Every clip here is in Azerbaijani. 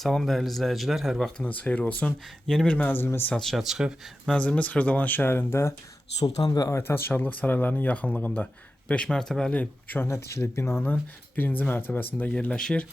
Salam dəyərli izləyicilər, hər vaxtınız xeyir olsun. Yeni bir mənzilimiz satışa çıxıb. Mənzilimiz Xırdalan şəhərində Sultan və Aytaç Şadlıq saraylarının yaxınlığında 5 mərtəbəli köhnə tikili binanın 1-ci mərtəbəsində yerləşir.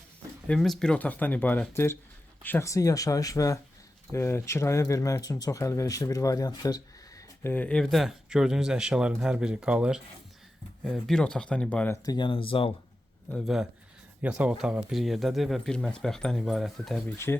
Evimiz bir otaqdan ibarətdir. Şəxsi yaşayış və e, kirayə vermək üçün çox əlverişli bir variantdır. E, evdə gördüyünüz əşyaların hər biri qalır. E, bir otaqdan ibarətdir. Yəni zal e, və yataq otağı bir yerdədir və bir mətbəxdən ibarətdir təbii ki.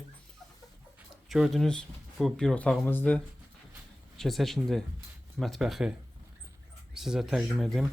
Gördüyünüz bu bir otağımızdır. Keçək indi mətbəxi sizə təqdim edim.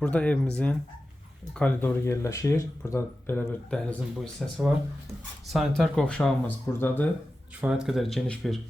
Burada evimizin koridoru yerləşir. Burada belə bir dəhlizin bu hissəsi var. Sanitar qovşağımız buradadır. Kifayət qədər geniş bir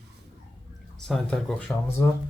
sanitar qovşağımız var.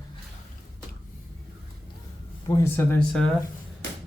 Bu hissədə isə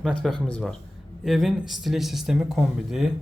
mətbəximiz var. Evin istilik sistemi kombidir.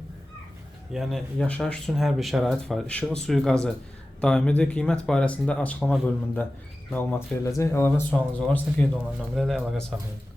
Yəni yaşayış üçün hər bir şərait var. İşığı, suyu, qazı daimidir. Qiymət barəsində açıqlama bölümündə məlumat veriləcək. Əlavə sualınız olarsa qeyd olunan nömrə ilə əlaqə saxlayın.